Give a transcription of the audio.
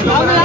¡Vamos!